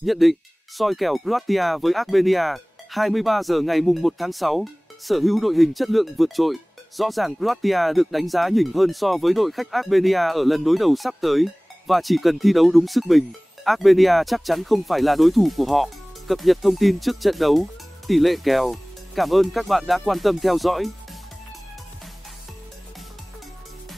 Nhận định, soi kèo Croatia với Armenia, 23 giờ ngày mùng 1 tháng 6, sở hữu đội hình chất lượng vượt trội. Rõ ràng Croatia được đánh giá nhỉnh hơn so với đội khách Armenia ở lần đối đầu sắp tới, và chỉ cần thi đấu đúng sức mình, Armenia chắc chắn không phải là đối thủ của họ. Cập nhật thông tin trước trận đấu, tỷ lệ kèo. Cảm ơn các bạn đã quan tâm theo dõi.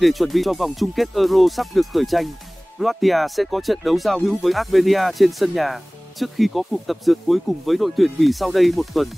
Để chuẩn bị cho vòng chung kết Euro sắp được khởi tranh, Croatia sẽ có trận đấu giao hữu với Armenia trên sân nhà, trước khi có cuộc tập dượt cuối cùng với đội tuyển Bỉ sau đây một tuần.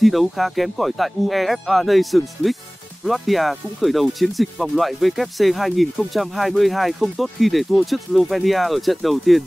Thi đấu khá kém cỏi tại UEFA Nations League. Croatia cũng khởi đầu chiến dịch vòng loại WC 2022 không tốt khi để thua trước Slovenia ở trận đầu tiên.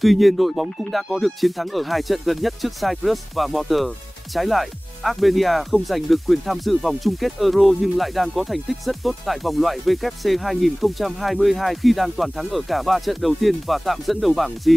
Tuy nhiên đội bóng cũng đã có được chiến thắng ở hai trận gần nhất trước Cyprus và Malta. Trái lại, Armenia không giành được quyền tham dự vòng chung kết Euro nhưng lại đang có thành tích rất tốt tại vòng loại WC 2022 khi đang toàn thắng ở cả 3 trận đầu tiên và tạm dẫn đầu bảng G,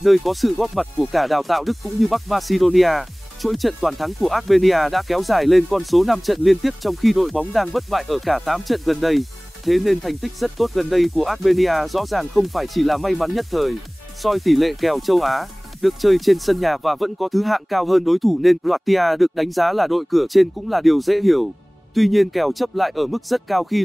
nơi có sự góp mặt của cả đào tạo Đức cũng như Bắc Macedonia. Chuỗi trận toàn thắng của Armenia đã kéo dài lên con số 5 trận liên tiếp trong khi đội bóng đang bất bại ở cả 8 trận gần đây. Thế nên thành tích rất tốt gần đây của Armenia rõ ràng không phải chỉ là may mắn nhất thời. Soi tỷ lệ kèo châu Á, được chơi trên sân nhà và vẫn có thứ hạng cao hơn đối thủ nên Croatia được đánh giá là đội cửa trên cũng là điều dễ hiểu. Tuy nhiên kèo chấp lại ở mức rất cao khi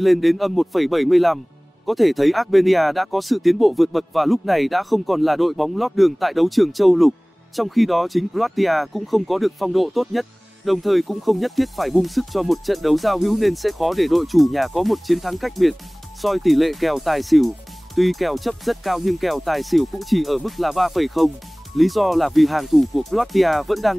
lên đến âm 1,75. Có thể thấy Armenia đã có sự tiến bộ vượt bậc và lúc này đã không còn là đội bóng lót đường tại đấu trường châu lục. Trong khi đó chính Croatia cũng không có được phong độ tốt nhất, đồng thời cũng không nhất thiết phải bung sức cho một trận đấu giao hữu nên sẽ khó để đội chủ nhà có một chiến thắng cách biệt. Soi tỷ lệ kèo tài xỉu. Tuy kèo chấp rất cao nhưng kèo tài xỉu cũng chỉ ở mức là 3,0. Lý do là vì hàng thủ của Croatia vẫn đang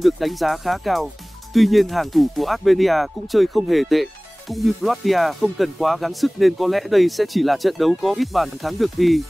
được đánh giá khá cao. Tuy nhiên hàng thủ của Armenia cũng chơi không hề tệ. Cũng như Croatia không cần quá gắng sức nên có lẽ đây sẽ chỉ là trận đấu có ít bàn thắng được vì